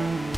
Bye.